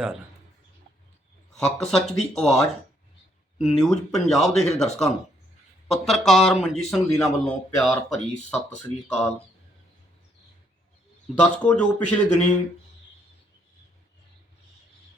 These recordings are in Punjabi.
ਹਾਲ ਹੱਕ ਸੱਚ ਦੀ ਆਵਾਜ਼ ਨਿਊਜ਼ ਪੰਜਾਬ ਦੇਖ ਰਹੇ ਦਰਸ਼ਕਾਂ ਨੂੰ। ਪੱਤਰਕਾਰ ਮਨਜੀਤ ਸਿੰਘ ਲੀਲਾ ਵੱਲੋਂ ਪਿਆਰ ਭਰੀ ਸਤਿ ਸ੍ਰੀ ਅਕਾਲ। ਦਰਸ਼ਕੋ, ਜੋ ਪਿਛਲੇ ਦਿਨੀ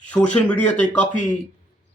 ਸੋਸ਼ਲ ਮੀਡੀਆ ਤੇ ਕਾਫੀ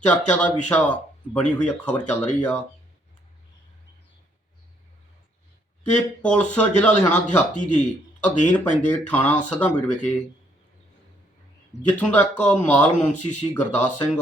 ਚਰਚਾ ਦਾ ਵਿਸ਼ਾ ਬਣੀ ਹੋਈ ਖਬਰ ਚੱਲ ਰਹੀ ਆ ਕਿ ਪੁਲਿਸ ਜ਼ਿਲ੍ਹਾ ਲੁਧਿਆਣਾ ਦਿਹਾਤੀ ਦੇ ਅਧੀਨ ਪੈਂਦੇ ਥਾਣਾ ਸਦਾਂਬੀੜ ਵਿਖੇ ਜਿੱਥੋਂ ਤੱਕ ਮਾਲ ਮੁੰਸੀ ਸੀ ਗੁਰਦਾਸ ਸਿੰਘ,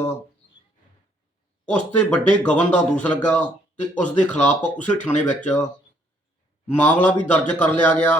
ਉਸ ਤੇ ਵੱਡੇ ਗਵਨ ਦਾ ਦੋਸ਼ ਲੱਗਾ ਤੇ ਉਸ ਦੇ ਖਿਲਾਫ ਉਸੇ ਥਾਣੇ ਵਿੱਚ ਮਾਮਲਾ ਵੀ ਦਰਜ ਕਰ ਲਿਆ ਗਿਆ।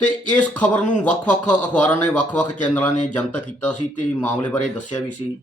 ਤੇ ਇਸ ਖਬਰ ਨੂੰ ਵੱਖ-ਵੱਖ ਅਖਬਾਰਾਂ ਨੇ, ਵੱਖ-ਵੱਖ ਚੈਨਲਾਂ ਨੇ ਜਨਤਕ ਕੀਤਾ ਸੀ ਤੇ ਮਾਮਲੇ ਬਾਰੇ ਦੱਸਿਆ ਵੀ ਸੀ।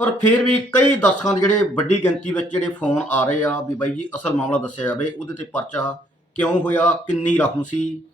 ਪਰ ਫਿਰ ਵੀ ਕਈ ਦਰਸ਼ਕਾਂ ਦੇ ਜਿਹੜੇ ਵੱਡੀ ਗਿਣਤੀ ਵਿੱਚ ਜਿਹੜੇ ਫੋਨ ਆ ਰਹੇ ਆ ਵੀ ਬਾਈ ਜੀ ਅਸਲ ਮਾਮਲਾ ਦੱਸਿਆ ਜਾਵੇ, ਉਹਦੇ ਤੇ ਪਰਚਾ ਕਿਉਂ ਹੋਇਆ, ਕਿੰਨੀ ਰਕਮ ਸੀ?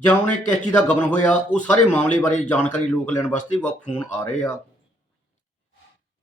ਜਾਂ ਉਹਨੇ ਕੈਚੀ ਦਾ ਗਬਨ ਹੋਇਆ, ਉਹ ਸਾਰੇ ਮਾਮਲੇ ਬਾਰੇ ਜਾਣਕਾਰੀ ਲੋਕ ਲੈਣ ਵਾਸਤੇ ਬਹੁਤ ਫੋਨ ਆ ਰਹੇ ਆ।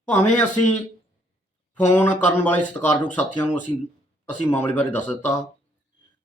ਭਾਵੇਂ ਅਸੀਂ ਫੋਨ ਕਰਨ ਵਾਲੇ ਸਤਿਕਾਰਯੋਗ ਸਾਥੀਆਂ ਨੂੰ ਅਸੀਂ ਅਸੀਂ ਮਾਮਲੇ ਬਾਰੇ ਦੱਸ ਦਿੱਤਾ,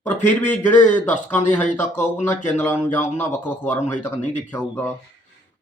ਪਰ ਫਿਰ ਵੀ ਜਿਹੜੇ ਦਰਸ਼ਕਾਂ ਦੇ ਹਜੇ ਤੱਕ ਉਹਨਾਂ ਚੈਨਲਾਂ ਨੂੰ ਜਾਂ ਉਹਨਾਂ ਵੱਖ-ਵੱਖ ਅਖਬਾਰਾਂ ਨੂੰ ਹਜੇ ਤੱਕ ਨਹੀਂ ਦੇਖਿਆ ਹੋਊਗਾ,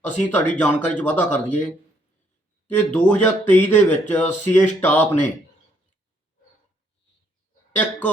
ਅਸੀਂ ਤੁਹਾਡੀ ਜਾਣਕਾਰੀ 'ਚ ਵਾਧਾ ਕਰ ਦਈਏ ਕਿ 2023 ਦੇ ਵਿੱਚ ਸੀਏ ਸਟਾਫ ਨੇ ਇੱਕ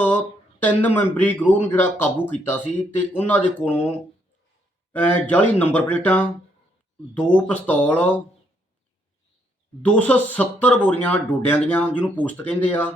ਤਿੰਨ ਮੈਂਬਰੀ ਗਰੋਹ ਨੂੰ ਜਿਹੜਾ ਕਾਬੂ ਕੀਤਾ ਸੀ ਤੇ ਉਹਨਾਂ ਦੇ ਕੋਲੋਂ ਜਾਲੀ ਨੰਬਰ ਪਲੇਟਾਂ, ਦੋ ਪਿਸਤੌਲ 270 ਬੋਰੀਆਂ ਡੋਡਿਆਂ ਦੀਆਂ ਜਿਹਨੂੰ ਪੋਸਟ ਕਹਿੰਦੇ ਆ,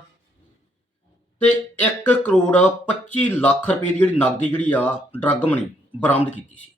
ਤੇ 1 ਕਰੋੜ 25 ਲੱਖ ਰੁਪਏ ਦੀ ਜਿਹੜੀ ਨਗਦੀ ਜਿਹੜੀ ਆ, ਡਰੱਗ ਮਨੀ ਬਰਾਮਦ ਕੀਤੀ ਸੀ।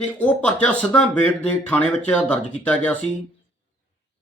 ਤੇ ਉਹ ਪਰਚਾ ਸਿੱਧਾ ਬੇਟ ਦੇ ਥਾਣੇ ਵਿੱਚ ਦਰਜ ਕੀਤਾ ਗਿਆ ਸੀ।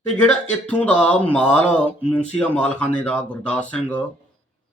ਤੇ ਜਿਹੜਾ ਇੱਥੋਂ ਦਾ ਮਾਲ, ਮੁੰਸੀਆ ਮਾਲਖਾਨੇ ਦਾ ਗੁਰਦਾਸ ਸਿੰਘ,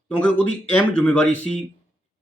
ਕਿਉਂਕਿ ਉਹਦੀ ਅਹਿਮ ਜ਼ਿੰਮੇਵਾਰੀ ਸੀ,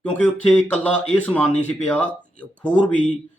ਕਿਉਂਕਿ ਉੱਥੇ ਇਕੱਲਾ ਇਹ ਸਮਾਨ ਨਹੀਂ ਸੀ ਪਿਆ, ਹੋਰ ਵੀ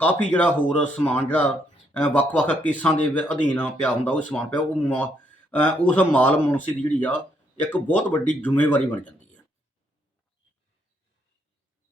ਕਾਫੀ ਜਿਹੜਾ ਹੋਰ ਸਮਾਨ ਜਿਹੜਾ ਵੱਖ-ਵੱਖ ਕੇਸਾਂ ਦੇ ਅਧੀਨ ਪਿਆ ਹੁੰਦਾ, ਉਹ ਸਮਾਨ ਪਿਆ, ਉਹ ਮਾ- ਉਸ ਮਾਲ ਮੁਨਸੀ ਦੀ ਜਿਹੜੀ ਆ, ਇੱਕ ਬਹੁਤ ਵੱਡੀ ਜ਼ਿੰਮੇਵਾਰੀ ਬਣ ਜਾਂਦੀ ਹੈ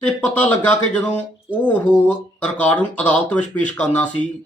ਤੇ ਪਤਾ ਲੱਗਾ ਕਿ ਜਦੋਂ ਉਹ ਰਿਕਾਰਡ ਨੂੰ ਅਦਾਲਤ ਵਿੱਚ ਪੇਸ਼ ਕਰਨਾ ਸੀ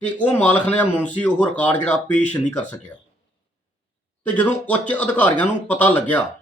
ਤੇ ਉਹ ਮਾਲਕ ਨੇ ਮੁਨਸੀ ਉਹ ਰਿਕਾਰਡ ਜਿਹੜਾ ਪੇਸ਼ ਨਹੀਂ ਕਰ ਸਕਿਆ। ਤੇ ਜਦੋਂ ਉੱਚ ਅਧਿਕਾਰੀਆਂ ਨੂੰ ਪਤਾ ਲੱਗਿਆ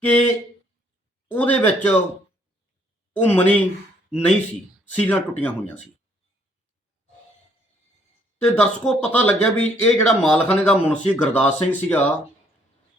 ਕਿ ਉਹਦੇ ਵਿੱਚ ਉਹ ਮਨੀ ਨਹੀਂ ਸੀ, ਸੀਲਾਂ ਟੁੱਟੀਆਂ ਹੋਈਆਂ ਸੀ। ਤੇ ਦਰਸ਼ਕੋ ਪਤਾ ਲੱਗਿਆ ਵੀ ਇਹ ਜਿਹੜਾ ਮਾਲਖਾਨੇ ਦਾ ਮੁਨਸੀ ਗੁਰਦਾਸ ਸਿੰਘ ਸੀਗਾ,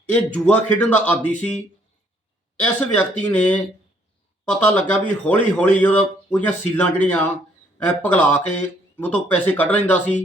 ਇਹ ਜੂਆ ਖੇਡਣ ਦਾ ਆਦੀ ਸੀ। ਇਸ ਵਿਅਕਤੀ ਨੇ ਪਤਾ ਲੱਗਾ ਵੀ ਹੌਲੀ ਹੌਲੀ ਉਹਦਾ ਉਹਦੀਆਂ ਸੀਲਾਂ ਜਿਹੜੀਆਂ ਭਗਲਾ ਕੇ ਉਹ ਤੋਂ ਪੈਸੇ ਕੱਢ ਲੈਂਦਾ ਸੀ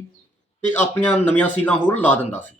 ਤੇ ਆਪਣੀਆਂ ਨਵੀਆਂ ਸੀਲਾਂ ਹੋਰ ਲਾ ਦਿੰਦਾ ਸੀ।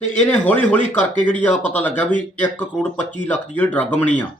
ਤੇ ਇਹਨੇ ਹੌਲੀ ਹੌਲੀ ਕਰਕੇ ਜਿਹੜੀ ਆ ਪਤਾ ਲੱਗਾ ਵੀ 1 ਕਰੋੜ 25 ਲੱਖ ਦੀ ਜਿਹੜੀ ਡਰੱਗ ਬਣੀ ਆ,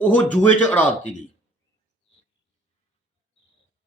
ਉਹ ਜੂਏ 'ਚ ਅੜਾ ਦਿੱਤੀ ਗਈ।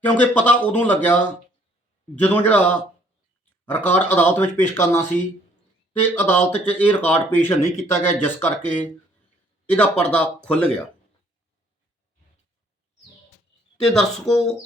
ਕਿਉਂਕਿ ਪਤਾ ਉਦੋਂ ਲੱਗਿਆ ਜਦੋਂ ਜਿਹੜਾ ਰਿਕਾਰਡ ਅਦਾਲਤ ਵਿੱਚ ਪੇਸ਼ ਕਰਨਾ ਸੀ ਤੇ ਅਦਾਲਤ 'ਚ ਇਹ ਰਿਕਾਰਡ ਪੇਸ਼ ਨਹੀਂ ਕੀਤਾ ਗਿਆ, ਜਿਸ ਕਰਕੇ ਇਹਦਾ ਪਰਦਾ ਖੁੱਲ ਗਿਆ। ਤੇ ਦਰਸ਼ਕੋ,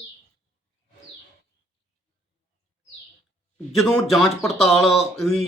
ਜਦੋਂ ਜਾਂਚ ਪੜਤਾਲ ਹੋਈ,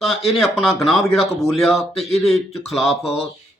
ਤਾਂ ਇਹਨੇ ਆਪਣਾ ਗੁਨਾਹ ਵੀ ਜਿਹੜਾ ਕਬੂਲਿਆ ਤੇ ਇਹਦੇ ਚ ਖਿਲਾਫ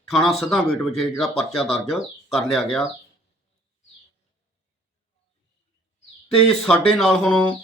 ਥਾਣਾ ਸਿੱਧਾ ਵੇਟ ਵਿੱਚ ਜਿਹੜਾ ਪਰਚਾ ਦਰਜ ਕਰ ਲਿਆ ਗਿਆ। ਤੇ ਸਾਡੇ ਨਾਲ ਹੁਣ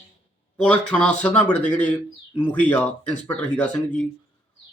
ਪੁਲਿਸ ਥਾਣਾ ਸਿੱਧਾ ਵੇਟ ਦੇ ਜਿਹੜੇ ਮੁਖੀ ਆ, ਇੰਸਪੈਕਟਰ ਹੀਰਾ ਸਿੰਘ ਜੀ,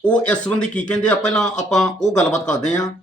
ਉਹ ਇਸ ਸੰਬੰਧੀ ਕੀ ਕਹਿੰਦੇ ਆ? ਪਹਿਲਾਂ ਆਪਾਂ ਉਹ ਗੱਲਬਾਤ ਕਰਦੇ ਆ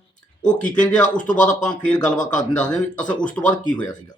ਉਹ ਕੀ ਕਹਿੰਦੇ ਆ, ਉਸ ਤੋਂ ਬਾਅਦ ਆਪਾਂ ਫੇਰ ਗੱਲਬਾਤ ਕਰ ਕਰਦੇ ਦੱਸਦੇ ਹਾਂ ਅਸਲ ਉਸ ਤੋਂ ਬਾਅਦ ਕੀ ਹੋਇਆ ਸੀਗਾ।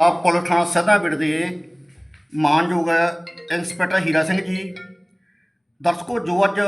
ਆ ਪੁਲਿਸ ਥਾਣਾ ਸਿੱਧਾ ਵੇਟ ਦੇ ਮਾਨਯੋਗ ਇੰਸਪੈਕਟਰ ਹੀਰਾ ਸਿੰਘ ਜੀ। ਦਰਸ਼ਕੋ, ਜੋ ਅੱਜ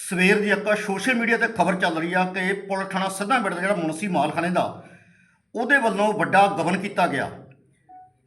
ਸਵੇਰ ਦੀ ਇੱਕ ਸੋਸ਼ਲ ਮੀਡੀਆ ਤੇ ਖਬਰ ਚੱਲ ਰਹੀ ਆ ਕਿ ਪੁਲਿਸ ਥਾਣਾ ਸਿੱਧਾ ਪਿੰਡ ਦਾ ਜਿਹੜਾ ਮੁਨਸੀ ਮਾਲਖਾਨੇ ਦਾ, ਉਹਦੇ ਵੱਲੋਂ ਵੱਡਾ ਗਬਨ ਕੀਤਾ ਗਿਆ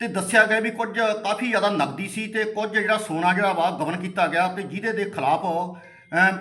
ਤੇ ਦੱਸਿਆ ਗਿਆ ਵੀ ਕੁਝ ਕਾਫੀ ਜ਼ਿਆਦਾ ਨਕਦੀ ਸੀ ਤੇ ਕੁਝ ਜਿਹੜਾ ਸੋਨਾ ਜਿਹੜਾ ਵਾ ਗਬਨ ਕੀਤਾ ਗਿਆ ਤੇ ਜਿਹਦੇ ਦੇ ਖਿਲਾਫ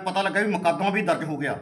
ਪਤਾ ਲੱਗਾ ਵੀ ਮੁਕੱਦਮਾ ਵੀ ਦਰਜ ਹੋ ਗਿਆ।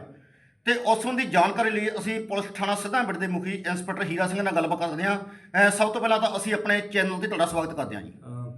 ਤੇ ਉਸ ਸੰਬੰਧੀ ਜਾਣਕਾਰੀ ਲਈ ਅਸੀਂ ਪੁਲਿਸ ਥਾਣਾ ਸਿੱਧਾ ਪਿੰਡ ਦੇ ਮੁਖੀ ਇੰਸਪੈਕਟਰ ਹੀਰਾ ਸਿੰਘ ਨਾਲ ਗੱਲਬਾਤ ਕਰਦੇ ਹਾਂ। ਸਭ ਤੋਂ ਪਹਿਲਾਂ ਤਾਂ ਅਸੀਂ ਆਪਣੇ ਚੈਨਲ ਤੇ ਤੁਹਾਡਾ ਸਵਾਗਤ ਕਰਦੇ ਹਾਂ ਜੀ।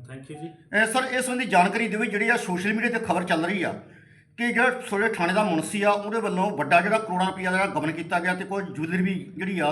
ਥੈਂਕ ਯੂ ਜੀ। ਸਰ ਇਸ ਸੰਬੰਧੀ ਜਾਣਕਾਰੀ ਦਿਓ ਜਿਹੜੀ ਆ ਸੋਸ਼ਲ ਮੀਡੀਆ ਤੇ ਖਬਰ ਚੱਲ ਰਹੀ ਆ ਕਿ ਜਿਹੜਾ ਤੁਹਾਡੇ ਥਾਣੇ ਦਾ ਮੁਨਸੀ ਆ ਉਹਦੇ ਵੱਲੋਂ ਵੱਡਾ ਜਿਹੜਾ ਕਰੋੜਾਂ ਰੁਪਈਆ ਦਾ ਗਬਨ ਕੀਤਾ ਗਿਆ ਤੇ ਕੋਈ ਜੁਐਲਰੀ ਵੀ ਜਿਹੜੀ ਆ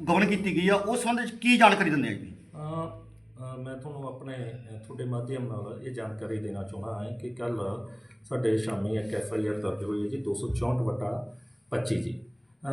ਗਬਨ ਕੀਤੀ ਗਈ ਆ ਉਸ ਸੰਬੰਧ ਵਿੱਚ ਕੀ ਜਾਣਕਾਰੀ ਦਿੰਦੇ ਆ ਜੀ? ਮੈਂ ਤੁਹਾਨੂੰ ਆਪਣੇ ਤੁਹਾਡੇ ਮਾਧਿਅਮ ਨਾਲ ਇਹ ਜਾਣਕਾਰੀ ਦੇਣਾ ਚਾਹੁੰਦਾ ਹਾਂ ਕਿ ਕੱਲ ਸਾਡੇ ਸ਼ਾਮੀ ਇੱਕ ਐਫ ਆਈ ਆਰ ਦਰਜ ਹੋਈ ਹੈ ਜੀ 264 ਵਟਾ 25 ਜੀ।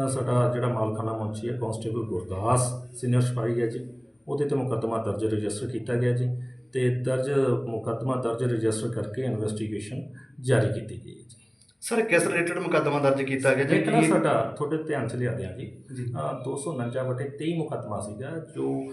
ਸਾਡਾ ਜਿਹੜਾ ਮਾਲਖਾਨਾ ਮੁਨਸ਼ੀ ਹੈ ਕਾਂਸਟੇਬਲ ਗੁਰਦਾਸ, ਸੀਨੀਅਰ ਸਿਪਾਹੀ ਹੈ ਜੀ। ਉਹਦੇ ਤੇ ਮੁਕੱਦਮਾ ਦਰਜ ਰਜਿਸਟਰ ਕੀਤਾ ਗਿਆ ਜੀ ਤੇ ਦਰਜ, ਮੁਕੱਦਮਾ ਦਰਜ ਰਜਿਸਟਰ ਕਰਕੇ ਇਨਵੈਸਟੀਗੇਸ਼ਨ ਜਾਰੀ ਕੀਤੀ ਗਈ ਹੈ ਜੀ। ਸਰ ਕਿਸ ਰਿਲੇਟਡ ਮੁਕੱਦਮਾ ਦਰਜ ਕੀਤਾ ਗਿਆ? ਇੱਕ ਨਾ ਕੀ- ਸਾਡਾ ਤੁਹਾਡੇ ਧਿਆਨ ਚ ਲਿਆ ਦਿਆਂ ਜੀ। ਜੀ। ਅ, 249 ਵਟੇ 23 ਮੁਕੱਦਮਾ ਸੀਗਾ ਜੋ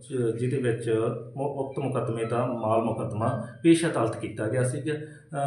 ਜ- ਜਿਹਦੇ ਵਿੱਚ ਉਕਤ ਮੁਕੱਦਮੇ ਦਾ ਮਾਲ ਮੁਕੱਦਮਾ ਪੇਸ਼ ਅਦਾਲਤ ਕੀਤਾ ਗਿਆ ਸੀਗਾ।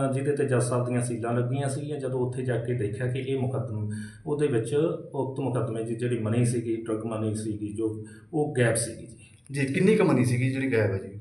ਜਿਹਦੇ ਤੇ ਜੱਜ ਸਾਹਿਬ ਦੀਆਂ ਸੀਲਾਂ ਲੱਗੀਆਂ ਸੀਗੀਆਂ। ਜਦੋਂ ਉੱਥੇ ਜਾ ਕੇ ਦੇਖਿਆ ਕਿ ਇਹ ਮੁਕੱਦਮ ਉਹਦੇ ਵਿੱਚ ਉਕਤ ਮੁਕੱਦਮੇ ਦੀ ਜਿਹੜੀ ਮਨੀ ਸੀਗੀ ਡਰਗ ਮਨੀ ਸੀਗੀ ਜੋ ਉਹ ਗੈਪ ਸੀਗੀ ਜੀ। ਜੀ ਕਿੰਨੀ ਕੁ ਮਨੀ ਸੀਗੀ ਜਿਹੜੀ ਗਾਇਬ ਹੈ ਜੀ?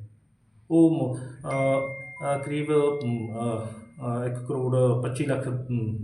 ਉਹ ਮ- ਅ, 1 ਕਰੋੜ 25 ਲੱਖ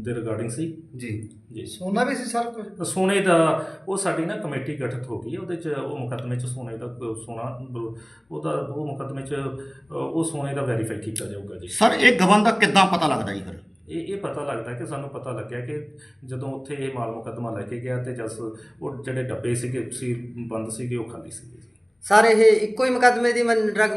ਦੇ ਰਿਗਾਰਡਿੰਗ ਸੀ। ਜੀ। ਜੀ। ਸੋਨਾ ਵੀ ਸੀ ਸਰ ਕੁਝ ਸੋਨੇ ਦਾ ਉਹ ਸਾਡੀ ਨਾ ਕਮੇਟੀ ਗਠਿਤ ਹੋ ਗਈ ਹੈ ਉਹਦੇ ਚ ਉਹ ਮੁਕੱਦਮੇ ਚ ਸੋਨੇ ਦਾ ਸੋਨਾ ਬ- ਉਹਦਾ ਉਹ ਮੁਕੱਦਮੇ ਚ ਅ, ਉਹ ਸੋਨੇ ਦਾ ਵੈਰੀਫਾਈ ਕੀਤਾ ਜਾਊਗਾ ਜੀ। ਸਰ ਇਹ ਗਵਨ ਦਾ ਕਿੱਦਾਂ ਪਤਾ ਲੱਗਦਾ ਜੀ ਫਿਰ? ਇਹ ਇਹ ਪਤਾ ਲੱਗਦਾ ਕਿ ਸਾਨੂੰ ਪਤਾ ਲੱਗਿਆ ਕਿ ਜਦੋਂ ਉੱਥੇ ਇਹ ਮਾਲ ਮੁਕੱਦਮਾ ਲੈ ਕੇ ਗਿਆ ਤੇ ਜਸ ਉਹ ਜਿਹੜੇ ਡੱਬੇ ਸੀਗੇ ਸੀਲ ਬੰਦ ਸੀਗੇ ਉਹ ਖਾਲੀ ਸੀਗੇ ਜੀ। ਸਰ ਇਹ ਇੱਕੋ ਹੀ ਮੁਕੱਦਮੇ ਦੀ ਡਰਗ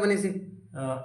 ਬਣੀ ਸੀ?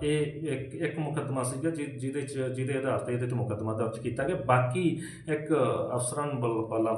ਇਹ ਇੱਕ ਇੱਕ ਮੁਕੱਦਮਾ ਸੀਗਾ ਜਿ- ਜਿਹਦੇ ਚ ਜਿਹਦੇ ਆਧਾਰ ਤੇ ਇਹਦੇ ਤੇ ਮੁਕੱਦਮਾ ਦਰਜ ਕੀਤਾ ਗਿਆ। ਬਾਕੀ ਇੱਕ ਅਫਸਰਾਂ ਵੱਲ- ਵਾਲਾ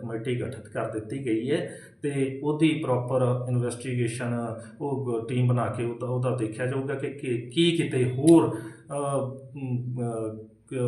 ਕਮੇਟੀ ਗਠਿਤ ਕਰ ਦਿੱਤੀ ਗਈ ਹੈ ਤੇ ਉਹਦੀ ਪ੍ਰੋਪਰ ਇਨਵੈਸਟੀਗੇਸ਼ਨ ਉਹ ਟੀਮ ਬਣਾ ਕੇ ਉਹਦਾ ਦੇਖਿਆ ਜਾਊਗਾ ਕਿ ਕੀ ਕਿਤੇ ਹੋਰ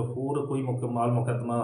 ਹੋਰ ਕੋਈ ਮੁਕ- ਮਾਲ ਮੁਕੱਦਮਾ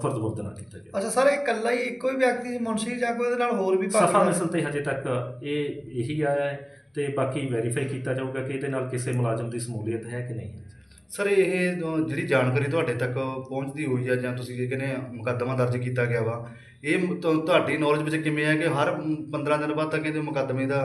ਖੁਰਦ-ਬੁਰਦ ਨਾ ਕੀਤਾ ਜਾਵੇ ਅੱਛਾ ਸਰ ਇਹ ਇਕੱਲਾ ਹੀ ਇੱਕੋ ਹੀ ਵਿਅਕਤੀ ਮੁਨਸ਼ੀ ਜਾਂ ਕੋਈ ਇਹਦੇ ਨਾਲ ਹੋਰ ਵੀ ਸਫਾ ਮਿਸਲ ਤੇ ਹਜੇ ਤੱਕ ਇਹ ਇਹੀ ਆਇਆ ਹੈ। ਤੇ ਬਾਕੀ ਵੈਰੀਫਾਈ ਕੀਤਾ ਜਾਊਗਾ ਕਿ ਇਹਦੇ ਨਾਲ ਕਿਸੇ ਮੁਲਾਜ਼ਮ ਦੀ ਸਮੂਲੀਅਤ ਹੈ ਕਿ ਨਹੀਂ ਹੈ ਸਰ ਇਹ ਜਿਹੜੀ ਜਾਣਕਾਰੀ ਤੁਹਾਡੇ ਤੱਕ ਪਹੁੰਚਦੀ ਹੋਈ ਆ ਜਾਂ ਤੁਸੀਂ ਇਹ ਕਹਿੰਦੇ ਮੁਕੱਦਮਾ ਦਰਜ ਕੀਤਾ ਗਿਆ ਵਾ ਇਹ ਤੁਹਾਡੀ ਨੌਲੇਜ ਵਿੱਚ ਕਿਵੇਂ ਹੈ ਕਿ ਹਰ 15 ਦਿਨ ਬਾਅਦ ਤੱਕ ਇਹਦੇ ਮੁਕੱਦਮੇ ਦਾ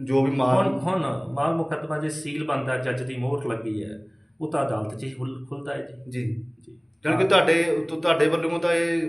ਜੋ ਵੀ ਮਾਲ ਹੁਣ ਮਾਲ ਮੁਕੱਦਮਾ ਜੇ ਸੀਲ ਬੰਦਾ ਜੱਜ ਦੀ ਮੋਹਰ ਲੱਗੀ ਹੈ ਉਹ ਤਾਂ ਅਦਾਲਤ 'ਚ ਹੀ ਖੁੱਲ- ਖੁੱਲਦਾ ਹੈ ਜੀ। ਜੀ। ਜੀ। ਜਾਣੀ ਕਿ ਤੁਹਾਡੇ ਤੁਹਾਡੇ ਵੱਲੋਂ ਤਾਂ ਇਹ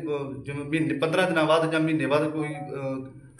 ਜਿਵੇਂ ਮਹੀਨੇ 15 ਦਿਨਾਂ ਬਾਅਦ ਜਾਂ ਮਹੀਨੇ ਬਾਅਦ ਕੋਈ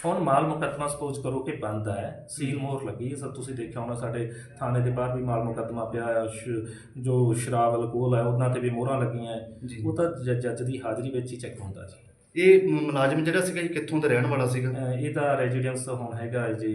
ਹੁਣ ਮਾਲ ਮੁਕੱਦਮਾ ਸਪੋਜ਼ ਕਰੋ ਕਿ ਬੰਦ ਹੈ ਸੀਲ ਮੋਹਰ ਲੱਗੀ ਹੈ ਸਰ ਤੁਸੀਂ ਦੇਖਿਆ ਹੋਣਾ ਸਾਡੇ ਥਾਣੇ ਦੇ ਬਾਹਰ ਵੀ ਮਾਲ ਮੁਕੱਦਮਾ ਪਿਆ ਹੈ ਸ਼- ਜੋ ਸ਼ਰਾਬ ਅਲਕੋਹਲ ਹੈ ਉਹਨਾਂ ਤੇ ਵੀ ਮੋਹਰਾਂ ਲੱਗੀਆਂ ਉਹ ਤਾਂ ਜੱਜ ਦੀ ਹਾਜ਼ਰੀ ਵਿੱਚ ਹੀ ਚੈੱਕ ਹੁੰਦਾ ਜੀ। ਇਹ ਮੁਲਾਜ਼ਮ ਜਿਹੜਾ ਸੀਗਾ ਜੀ ਕਿੱਥੋਂ ਦਾ ਰਹਿਣ ਵਾਲਾ ਸੀਗਾ? ਅਹ ਇਹਦਾ ਰੈਜ਼ੀਡੈਂਸ ਹੁਣ ਹੈਗਾ ਜੀ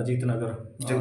ਅਜੀਤ ਨਗਰ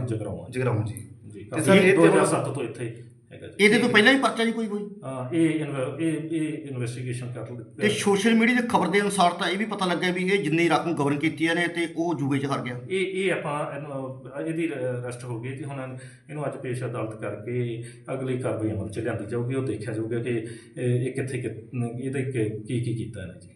ਜਗਰਾਉਂ ਜਗਰਾਉਂ ਜੀ। ਜੀ ਤੇ ਸਰ ਇਹ ਤੇ ਹੁਣ- 2007 ਤੋਂ ਇੱਥੇ ਹੈਗਾ ਜੀ। ਇਹਦੇ ਤੋਂ ਪਹਿਲਾਂ ਹੀ ਪਰਚਾ ਜੀ ਕੋਈ ਕੋਈ? ਅਹ, ਇਹ ਇਨਵੈ- ਇਹ ਇਹ ਇਨਵੈਸਟੀਗੇਸ਼ਨ ਕਰ ਤੇ ਸੋਸ਼ਲ ਮੀਡੀਆ ਦੀ ਖਬਰ ਦੇ ਅਨੁਸਾਰ ਤਾਂ ਇਹ ਵੀ ਪਤਾ ਲੱਗਿਆ ਵੀ ਇਹ ਜਿੰਨੀ ਰਕਮ ਗਵਰਨ ਕੀਤੀ ਨੇ ਤੇ ਉਹ ਜੂਏ 'ਚ ਹਾਰ ਗਿਆ। ਇਹ ਇਹ ਆਪਾਂ ਇਹਨੂੰ- ਇਹਦੀ ਅਰੈਸਟ ਹੋ ਗਈ ਜੀ। ਹੁਣ ਇਹਨੂੰ ਅੱਜ ਪੇਸ਼ ਅਦਾਲਤ ਕਰਕੇ ਅਗਲੀ ਕਾਰਵਾਈ ਅਮਲ ਚ ਲਿਆਂਦੀ ਜਾਊਗੀ ਉਹ ਦੇਖਿਆ ਜਾਊਗਾ ਕਿ ਇਹ ਇਹ ਕਿੱਥੇ ਕਿ- ਇਹਦੇ ਕਿ- ਕੀ ਕੀ ਕੀਤਾ ਇਹਨੇ ਜੀ।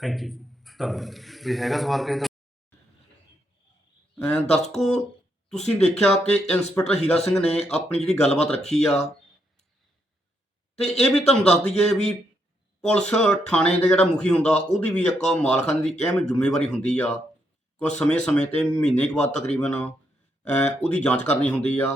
ਥੈਂਕ ਯੂ ਧੰਨਵਾਦ। ਵੀ ਹੈਗਾ ਸਵਾਲ ਕਿਸੇ ਦਾ? ਦਰਸ਼ਕੋ ਤੁਸੀਂ ਦੇਖਿਆ ਕਿ ਇੰਸਪੈਕਟਰ ਹੀਰਾ ਸਿੰਘ ਨੇ ਆਪਣੀ ਜਿਹੜੀ ਗੱਲਬਾਤ ਰੱਖੀ ਆ? ਤੇ ਇਹ ਵੀ ਤੁਹਾਨੂੰ ਦੱਸ ਦਈਏ ਵੀ ਪੁਲਿਸ ਥਾਣੇ ਦੇ ਜਿਹੜਾ ਮੁਖੀ ਹੁੰਦਾ, ਉਹਦੀ ਵੀ ਇੱਕ ਮਾਲਖਾਨੇ ਦੀ ਅਹਿਮ ਜ਼ਿੰਮੇਵਾਰੀ ਹੁੰਦੀ ਆ। ਕੁਝ ਸਮੇਂ-ਸਮੇਂ ਤੇ ਮਹੀਨੇ ਕੁ ਬਾਅਦ ਤਕਰੀਬਨ ਉਹਦੀ ਜਾਂਚ ਕਰਨੀ ਹੁੰਦੀ ਆ।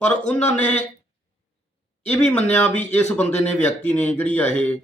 ਪਰ ਉਹਨਾਂ ਨੇ ਇਹ ਵੀ ਮੰਨਿਆ ਵੀ ਇਸ ਬੰਦੇ ਨੇ ਵਿਅਕਤੀ ਨੇ ਜਿਹੜੀ ਆ ਇਹ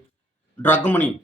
ਡਰੱਗ ਮਣੀ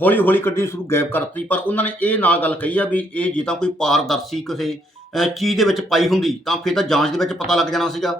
ਹੌਲੀ ਹੌਲੀ ਕੱਢਣੀ ਸ਼ੁਰੂ ਗਾਇਬ ਕਰਤੀ। ਪਰ ਉਹਨਾਂ ਨੇ ਇਹ ਨਾਲ ਗੱਲ ਕਹੀ ਆ ਵੀ ਇਹ ਜੇ ਤਾਂ ਕੋਈ ਪਾਰਦਰਸ਼ੀ ਕਿਸੇ ਚੀਜ਼ ਦੇ ਵਿੱਚ ਪਾਈ ਹੁੰਦੀ, ਤਾਂ ਫਿਰ ਤਾਂ ਜਾਂਚ ਦੇ ਵਿੱਚ ਪਤਾ ਲੱਗ ਜਾਣਾ ਸੀਗਾ।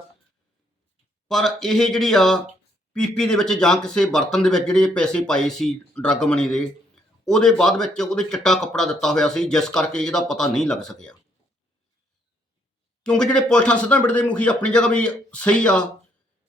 ਪਰ ਇਹ ਜਿਹੜੀ ਆ ਪੀਪੀ ਦੇ ਵਿੱਚ ਜਾਂ ਕਿਸੇ ਬਰਤਨ ਦੇ ਵਿੱਚ ਜਿਹੜੇ ਪੈਸੇ ਪਾਏ ਸੀ ਡਰੱਗ ਮਨੀ ਦੇ, ਉਹਦੇ ਬਾਅਦ ਵਿੱਚ ਉਹਦੇ ਚਿੱਟਾ ਕੱਪੜਾ ਦਿੱਤਾ ਹੋਇਆ ਸੀ, ਜਿਸ ਕਰਕੇ ਇਹਦਾ ਪਤਾ ਨਹੀਂ ਲੱਗ ਸਕਿਆ। ਕਿਉਂਕਿ ਜਿਹੜੇ ਪੁਲਿਸ ਥਾਣਾ ਸਿੱਧਾ ਦੇ ਮੁਖੀ ਆਪਣੀ ਜਗ੍ਹਾ ਵੀ ਸਹੀ ਆ,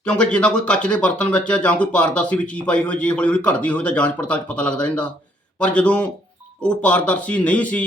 ਕਿਉਂਕਿ ਜਿੰਨਾ ਕੋਈ ਕੱਚ ਦੇ ਬਰਤਨ ਵਿੱਚ ਜਾਂ ਕੋਈ ਪਾਰਦਰਸ਼ੀ ਵਿੱਚ ਚੀਜ਼ ਪਾਈ ਹੋਈ, ਜੇ ਹੌਲੀ ਹੌਲੀ ਘਟਦੀ ਹੋਵੇ ਤਾਂ ਜਾਂਚ ਪੜਤਾਲ 'ਚ ਪਤਾ ਲੱਗਦਾ ਰਹਿੰਦਾ। ਪਰ ਜਦੋਂ ਉਹ ਪਾਰਦਰਸ਼ੀ ਨਹੀਂ ਸੀ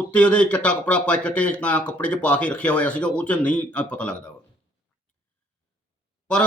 ਉੱਤੇ ਉਹਦੇ ਚਿੱਟਾ ਕੱਪੜਾ ਪਾ ਚਿੱਟੇ ਅਹ, ਕੱਪੜੇ 'ਚ ਪਾ ਕੇ ਰੱਖਿਆ ਹੋਇਆ ਸੀਗਾ ਉਹ 'ਚ ਨਹੀਂ ਪਤਾ ਲੱਗਦਾ ਵਾ। ਪਰ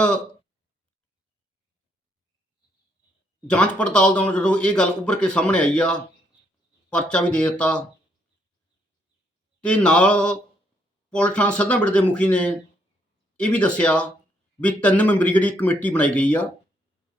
ਜਾਂਚ ਪੜਤਾਲ ਤੋਂ ਜਦੋਂ ਇਹ ਗੱਲ ਉੱਭਰ ਕੇ ਸਾਹਮਣੇ ਆਈ ਆ ਪਰਚਾ ਵੀ ਦੇ ਦਿੱਤਾ ਤੇ ਨਾਲ ਪੁਲਿਸ ਥਾਣਾ ਸਿੱਧਾ ਦੇ ਮੁਖੀ ਨੇ ਇਹ ਵੀ ਦੱਸਿਆ ਵੀ ਤਿੰਨ ਮੈਂਬਰੀ ਜਿਹੜੀ ਕਮੇਟੀ ਬਣਾਈ ਗਈ ਆ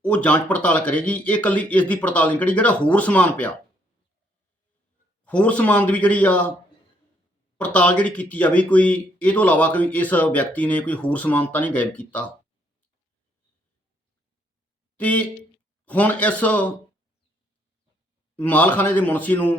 ਉਹ ਜਾਂਚ ਪੜਤਾਲ ਕਰੇਗੀ ਇਹ ਕੱਲੀ ਇਸ ਦੀ ਪੜਤਾਲ ਨਹੀਂ ਕਰੀ ਜਿਹੜਾ ਹੋਰ ਸਮਾਨ ਪਿਆ ਹੋਰ ਸਮਾਨ ਦੀ ਵੀ ਜਿਹੜੀ ਆ ਪੜਤਾਲ ਜਿਹੜੀ ਕੀਤੀ ਜਾਵੇ, ਕੋਈ ਇਹ ਤੋਂ ਇਲਾਵਾ ਕੋਈ ਇਸ ਵਿਅਕਤੀ ਨੇ ਕੋਈ ਹੋਰ ਸਮਾਨ ਤਾਂ ਨਹੀਂ ਗਾਇਬ ਕੀਤਾ। ਤੇ ਹੁਣ ਇਸ ਮਾਲਖਾਨੇ ਦੇ ਮੁਨਸੀ ਨੂੰ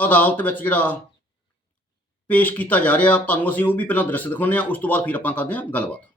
ਅਦਾਲਤ ਵਿੱਚ ਜਿਹੜਾ ਪੇਸ਼ ਕੀਤਾ ਜਾ ਰਿਹਾ, ਤੁਹਾਨੂੰ ਅਸੀਂ ਉਹ ਵੀ ਪਹਿਲਾਂ ਦ੍ਰਿਸ਼ ਦਿਖਾਉਂਦੇ ਹਾਂ, ਉਸ ਤੋਂ ਬਾਅਦ ਫਿਰ ਆਪਾਂ ਕਰਦੇ ਹਾਂ ਗੱਲਬਾਤ।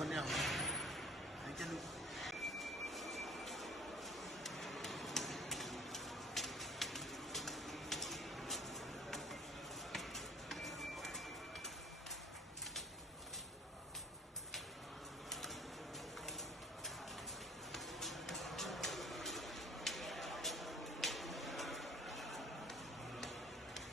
बने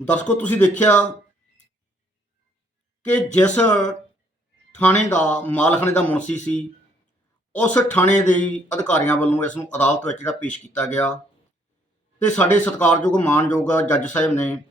ਦਰਸ਼ਕੋ, ਤੁਸੀਂ ਦੇਖਿਆ ਕਿ ਜਿਸ ਥਾਣੇ ਦਾ ਮਾਲਖਾਨੇ ਦਾ ਮੁਨਸੀ ਸੀ, ਉਸ ਥਾਣੇ ਦੇ ਅਧਿਕਾਰੀਆਂ ਵੱਲੋਂ ਇਸ ਨੂੰ ਅਦਾਲਤ ਵਿੱਚ ਜਿਹੜਾ ਪੇਸ਼ ਕੀਤਾ ਗਿਆ ਤੇ ਸਾਡੇ ਸਤਿਕਾਰਯੋਗ, ਮਾਨਯੋਗ ਜੱਜ ਸਾਹਿਬ ਨੇ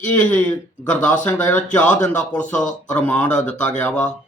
ਇਹ ਗੁਰਦਾਸ ਸਿੰਘ ਦਾ ਜਿਹੜਾ 4 ਦਿਨ ਦਾ ਪੁਲਿਸ ਰਿਮਾਂਡ ਦਿੱਤਾ ਗਿਆ ਵਾ।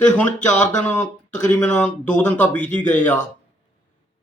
ਤੇ ਹੁਣ 4 ਦਿਨ ਤਕਰੀਬਨ 2 ਦਿਨ ਤਾਂ ਬੀਤ ਹੀ ਗਏ ਆ।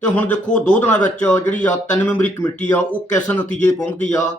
ਤੇ ਹੁਣ ਦੇਖੋ ਦੋ ਦਿਨਾਂ ਵਿੱਚ ਜਿਹੜੀ ਆ ਤਿੰਨ ਮੈਂਬਰੀ ਕਮੇਟੀ ਆ, ਉਹ ਕਿਸ ਨਤੀਜੇ 'ਤੇ ਪਹੁੰਚਦੀ ਆ।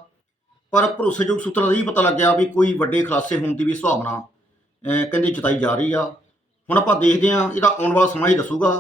ਪਰ ਭਰੋਸੇਯੋਗ ਸੂਤਰਾਂ ਦਾ ਇਹ ਪਤਾ ਲੱਗਿਆ ਵੀ ਕੋਈ ਵੱਡੇ ਖੁਲਾਸੇ ਹੋਣ ਦੀ ਵੀ ਸੰਭਾਵਨਾ ਕਹਿੰਦੇ ਜਤਾਈ ਜਾ ਰਹੀ ਆ। ਹੁਣ ਆਪਾਂ ਦੇਖਦੇ ਆ ਇਹਦਾ ਆਉਣ ਵਾਲਾ ਸਮਾਂ ਹੀ ਦੱਸੂਗਾ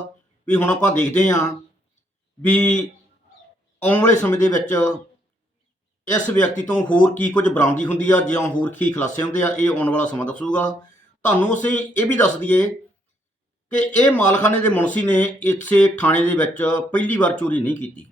ਵੀ ਹੁਣ ਆਪਾਂ ਦੇਖਦੇ ਆ ਵੀ ਆਉਣ ਵਾਲੇ ਸਮੇਂ ਦੇ ਵਿੱਚ ਇਸ ਵਿਅਕਤੀ ਤੋਂ ਹੋਰ ਕੀ ਕੁਝ ਬਰਾਮਦੀ ਹੁੰਦੀ ਆ, ਜਾਂ ਹੋਰ ਕੀ ਖੁਲਾਸੇ ਹੁੰਦੇ ਆ, ਇਹ ਆਉਣ ਵਾਲਾ ਸਮਾਂ ਦੱਸੂਗਾ। ਤੁਹਾਨੂੰ ਅਸੀਂ ਇਹ ਵੀ ਦੱਸ ਦਈਏ ਕਿ ਇਹ ਮਾਲਖਾਨੇ ਦੇ ਮੁਨਸੀ ਨੇ ਇਸੇ ਥਾਣੇ ਦੇ ਵਿੱਚ ਪਹਿਲੀ ਵਾਰ ਚੋਰੀ ਨਹੀਂ ਕੀਤੀ।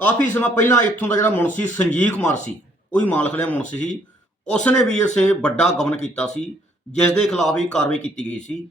ਕਾਫੀ ਸਮਾਂ ਪਹਿਲਾਂ ਇੱਥੋਂ ਦਾ ਜਿਹੜਾ ਮੁਨਸੀ ਸੰਜੀਵ ਕੁਮਾਰ ਸੀ, ਉਹੀ ਮਾਲਖਾਨੇ ਦਾ ਮੁਨਸੀ ਸੀ। ਉਸਨੇ ਵੀ ਇਸੇ ਵੱਡਾ ਗਵਨ ਕੀਤਾ ਸੀ, ਜਿਸ ਦੇ ਖਿਲਾਫ ਵੀ ਕਾਰਵਾਈ ਕੀਤੀ ਗਈ ਸੀ।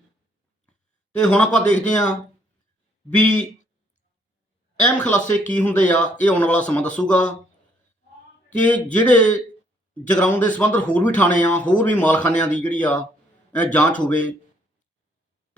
ਤੇ ਹੁਣ ਆਪਾਂ ਦੇਖਦੇ ਹਾਂ ਵੀ ਅਹਿਮ ਖੁਲਾਸੇ ਕੀ ਹੁੰਦੇ ਆ, ਇਹ ਆਉਣ ਵਾਲਾ ਸਮਾਂ ਦੱਸੂਗਾ। ਕਿ ਜਿਹੜੇ ਜਗਰਾਉਂ ਦੇ ਸੰਬੰਧ ਹੋਰ ਵੀ ਥਾਣੇ ਆ, ਹੋਰ ਵੀ ਮਾਲਖਾਨਿਆਂ ਦੀ ਜਿਹੜੀ ਆ ਜਾਂਚ ਹੋਵੇ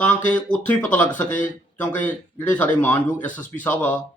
ਤਾਂ ਕਿ ਉੱਥੇ ਹੀ ਪਤਾ ਲੱਗ ਸਕੇ, ਕਿਉਂਕਿ ਜਿਹੜੇ ਸਾਡੇ ਮਾਨਯੋਗ ਐਸਐਸਪੀ ਸਾਹਿਬ ਆ,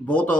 ਬਹੁਤ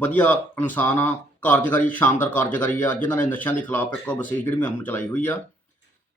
ਵਧੀਆ ਇਨਸਾਨ ਆ, ਕਾਰਜਕਾਰੀ, ਸ਼ਾਨਦਾਰ ਕਾਰਜਕਾਰੀ ਆ, ਜਿਨ੍ਹਾਂ ਨੇ ਨਸ਼ਿਆਂ ਦੇ ਖਿਲਾਫ ਇੱਕ ਵਿਸ਼ੇਸ਼ ਜਿਹੜੀ ਮੁਹਿੰਮ ਚਲਾਈ ਹੋਈ ਆ,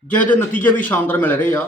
ਜਿਹਦੇ ਨਤੀਜੇ ਵੀ ਸ਼ਾਨਦਾਰ ਮਿਲ ਰਹੇ ਆ।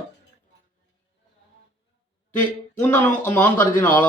ਤੇ ਉਹਨਾਂ ਨੂੰ ਇਮਾਨਦਾਰੀ ਦੇ ਨਾਲ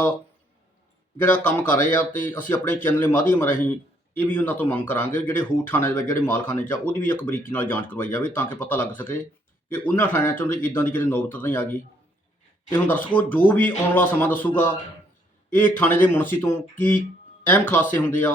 ਜਿਹੜਾ ਕੰਮ ਕਰ ਰਹੇ ਆ ਤੇ ਅਸੀਂ ਆਪਣੇ ਚੈਨਲ ਦੇ ਮਾਧਿਅਮ ਰਾਹੀਂ ਇਹ ਵੀ ਉਹਨਾਂ ਤੋਂ ਮੰਗ ਕਰਾਂਗੇ, ਜਿਹੜੇ ਹੂਠ ਥਾਣੇ ਦੇ ਵਿੱਚ, ਜਿਹੜੇ ਮਾਲਖਾਨੇ 'ਚ ਆ, ਉਹਦੀ ਵੀ ਇੱਕ ਬਰੀਕੀ ਨਾਲ ਜਾਂਚ ਕਰਵਾਈ ਜਾਵੇ ਤਾਂ ਕਿ ਪਤਾ ਲੱਗ ਸਕੇ ਕਿ ਉਹਨਾਂ ਥਾਣਿਆਂ 'ਚੋਂ ਇਦਾਂ ਦੀ ਕਿਤੇ ਨੌਬਤ ਨਹੀਂ ਆ ਗਈ। ਤੇ ਹੁਣ ਦਰਸ਼ਕੋ ਜੋ ਵੀ ਆਉਣ ਵਾਲਾ ਸਮਾਂ ਦੱਸੂਗਾ, ਇਹ ਥਾਣੇ ਦੇ ਮੁਨਸੀ ਤੋਂ ਕੀ ਅਹਿਮ ਖੁਲਾਸੇ ਹੁੰਦੇ ਆ,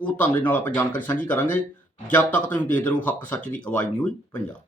ਉਹ ਤੁਹਾਨੂੰ ਨਾਲ ਆਪਾਂ ਜਾਣਕਾਰੀ ਸਾਂਝੀ ਕਰਾਂਗੇ। ਜਦ ਤੱਕ ਤੁਸੀਂ ਦੇਖਦੇ ਰਹੋ ਹੱਕ ਸੱਚ ਦੀ ਆਵਾਜ਼ ਨਿਊਜ਼ ਪੰਜਾਬ।